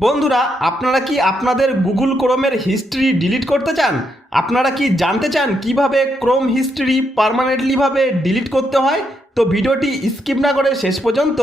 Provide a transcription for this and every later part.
বন্ধুরা, আপনারা কি আপনাদের গুগল ক্রোমের হিস্ট্রি ডিলিট করতে চান? আপনারা কি জানতে চান কীভাবে ক্রোম হিস্ট্রি পারমানেন্টলিভাবে ডিলিট করতে হয়? তো ভিডিওটি স্কিপ না করে শেষ পর্যন্ত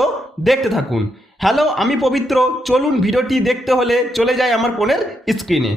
দেখতে থাকুন। হ্যালো, আমি পবিত্র। চলুন ভিডিওটি দেখতে হলে চলে যাই আমার ফোনের স্ক্রিনে।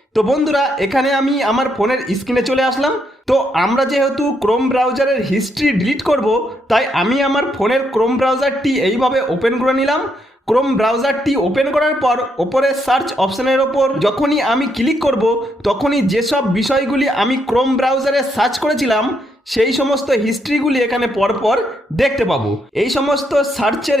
তো বন্ধুরা, এখানে আমি আমার ফোনের স্ক্রিনে চলে আসলাম। তো আমরা যেহেতু ক্রোম ব্রাউজারের হিস্ট্রি ডিলিট করব, তাই আমি আমার ফোনের ক্রোম ব্রাউজারটি এইভাবে ওপেন করে নিলাম। ক্রোম ব্রাউজারটি ওপেন করার পর, ওপরে সার্চ অপশানের ওপর যখনই আমি ক্লিক করব, তখনই যেসব বিষয়গুলি আমি ক্রোম ব্রাউজারে সার্চ করেছিলাম সেই সমস্ত হিস্ট্রিগুলি এখানে পরপর দেখতে পাবো। এই সমস্ত সার্চের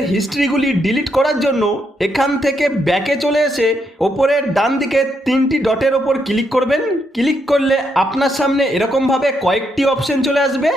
হিস্ট্রিগুলি ডিলিট করার জন্য এখান থেকে ব্যাকে চলে এসে ওপরের ডান দিকে তিনটি ডটের ওপর ক্লিক করবেন। ক্লিক করলে আপনার সামনে এরকমভাবে কয়েকটি অপশন চলে আসবে।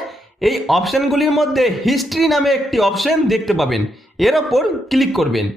এই অপশনগুলির মধ্যে হিস্ট্রি নামে একটি অপশন দেখতে পাবেন। এর ওপর ক্লিক করবেন।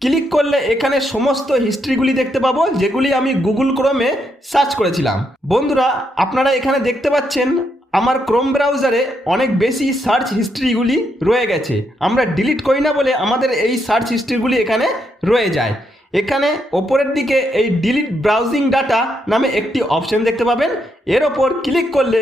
ক্লিক করলে এখানে সমস্ত হিস্ট্রিগুলি দেখতে পাবো, যেগুলি আমি গুগল ক্রোমে সার্চ করেছিলাম। বন্ধুরা, আপনারা এখানে দেখতে পাচ্ছেন আমার ক্রোম ব্রাউজারে অনেক বেশি সার্চ হিস্ট্রিগুলি রয়ে গেছে। আমরা ডিলিট করি না বলে আমাদের এই সার্চ হিস্ট্রিগুলি এখানে রয়ে যায়। এখানে ওপরের দিকে এই ডিলিট ব্রাউজিং ডাটা নামে একটি অপশন দেখতে পাবেন। এর ওপর ক্লিক করলে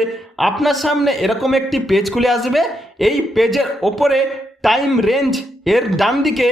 আপনার সামনে এরকম একটি পেজ খুলে আসবে। এই পেজের ওপরে টাইম রেঞ্জ এর ডান দিকে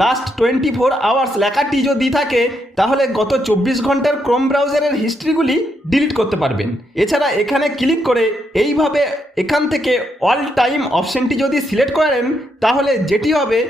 লাস্ট টোয়েন্টি ফোর আওয়ার্স লেখাটি যদি থাকে তাহলে গত চব্বিশ ঘণ্টার ক্রোম ব্রাউজারের হিস্ট্রিগুলি ডিলিট করতে পারবেন। এছাড়া এখানে ক্লিক করে এইভাবে এখান থেকে অল টাইম অপশনটি যদি সিলেক্ট করেন, তাহলে যেটি হবে,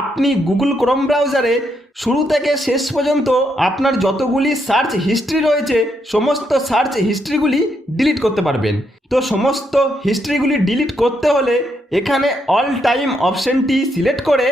আপনি গুগল ক্রোম ব্রাউজারে শুরু থেকে শেষ পর্যন্ত আপনার যতগুলি সার্চ হিস্ট্রি রয়েছে, সমস্ত সার্চ হিস্ট্রিগুলি ডিলিট করতে পারবেন। তো সমস্ত হিস্ট্রিগুলি ডিলিট করতে হলে এখানে অল টাইম অপশনটি সিলেক্ট করে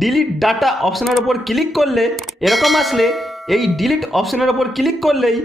ডিলিট ডাটা অপশানের ওপর ক্লিক করলে এরকম আসলে এই ডিলিট অপশনের ওপর ক্লিক করলেই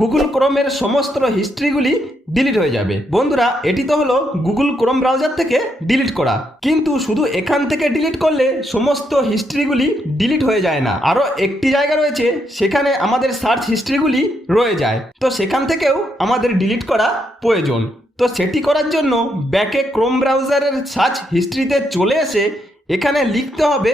গুগল ক্রোমের সমস্ত হিস্ট্রিগুলি ডিলিট হয়ে যাবে। বন্ধুরা, এটি তো হলো গুগল ক্রোম ব্রাউজার থেকে ডিলিট করা। কিন্তু শুধু এখান থেকে ডিলিট করলে সমস্ত হিস্ট্রিগুলি ডিলিট হয়ে যায় না। আরও একটি জায়গা রয়েছে, সেখানে আমাদের সার্চ হিস্ট্রিগুলি রয়ে যায়। তো সেখান থেকেও আমাদের ডিলিট করা প্রয়োজন। তো সেটি করার জন্য ব্যাকে ক্রোম ব্রাউজারের সার্চ হিস্ট্রিতে চলে এসে এখানে লিখতে হবে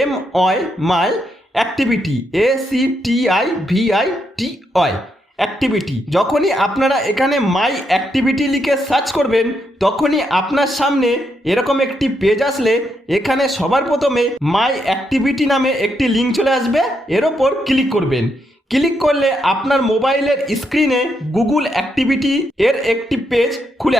M Y my activity A C T I V I T Y activity যখনই আপনারা এখানে মাই অ্যাক্টিভিটি লিখে সার্চ করবেন, তখনই আপনার সামনে এরকম একটি পেজ আসলে, এখানে সবার প্রথমে মাই অ্যাক্টিভিটি নামে একটি লিঙ্ক চলে আসবে, এর ওপর ক্লিক করবেন। ক্লিক করলে আপনার মোবাইলের স্ক্রিনে গুগল অ্যাক্টিভিটি এর একটি পেজ খুলে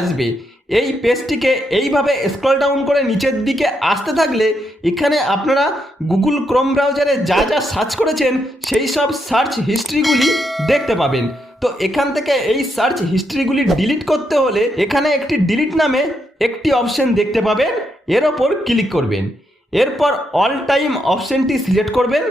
আসবে। এই পেজটিকে এইভাবে স্ক্রল ডাউন করে নিচের দিকে আসতে থাকলে এখানে আপনারা গুগল ক্রোম ব্রাউজারে যা যা সার্চ করেছেন, সেই সব সার্চ হিস্ট্রিগুলি দেখতে পাবেন। তো এখান থেকে এই সার্চ হিস্ট্রিগুলি ডিলিট করতে হলে এখানে একটি ডিলিট নামে একটি অপশন দেখতে পাবেন, এর ওপর ক্লিক করবেন। এরপর অল টাইম অপশনটি সিলেক্ট করবেন।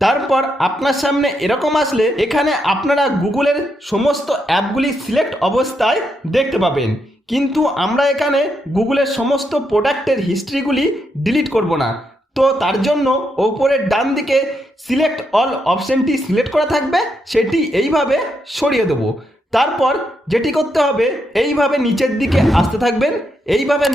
তারপর আপনার সামনে এরকম আসলে এখানে আপনারা গুগলের সমস্ত অ্যাপগুলি সিলেক্ট অবস্থায় দেখতে পাবেন। কিন্তু আমরা এখানে গুগলের সমস্ত প্রোডাক্টের হিস্ট্রিগুলি ডিলিট করব না। তো তার জন্য ওপরের ডান দিকে সিলেক্ট অল অপশানটি সিলেক্ট করা থাকবে, সেটি এইভাবে সরিয়ে দেবো। তারপর যেটি করতে হবে, এইভাবে নিচের দিকে আসতে থাকবেন। এইভাবে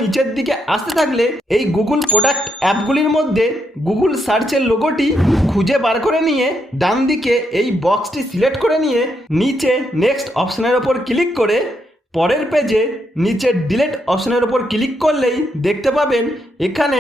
নিচের দিকে আসতে থাকলে এই গুগল প্রোডাক্ট অ্যাপগুলির মধ্যে গুগল সার্চের লোগোটি খুঁজে বার করে নিয়ে ডান দিকে এই বক্সটি সিলেক্ট করে নিয়ে নিচে নেক্সট অপশনের ওপর ক্লিক করে পরের পেজে নিচের ডিলেট অপশনের ওপর ক্লিক করলেই দেখতে পাবেন এখানে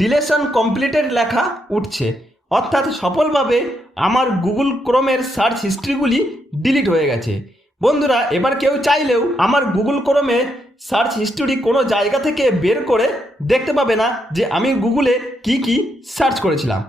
ডিলেশন কমপ্লিটেড লেখা উঠছে। অর্থাৎ সফলভাবে আমার গুগল ক্রোমের সার্চ হিস্ট্রিগুলি ডিলিট হয়ে গেছে। বন্ধুরা, এবার কেউ চাইলেও আমার গুগল ক্রোমে সার্চ হিস্ট্রি কোনো জায়গা থেকে বের করে দেখতে পাবে না যে আমি গুগলে কি কি সার্চ করেছিলাম।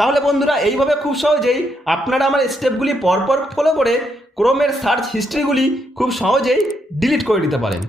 তাহলে বন্ধুরা, এইভাবে খুব সহজেই আপনারা আমার স্টেপগুলি পরপর ফলো করে ক্রোমের সার্চ হিস্ট্রিগুলি খুব সহজেই ডিলিট করে দিতে পারেন।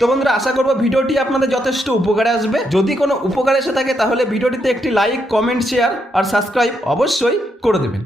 তো বন্ধুরা, আশা করব ভিডিওটি আপনাদের যথেষ্ট উপকারে আসবে। যদি কোনো উপকার এসে থাকে, তাহলে ভিডিওটিতে একটি লাইক কমেন্ট শেয়ার আর সাবস্ক্রাইব অবশ্যই করে দেবেন।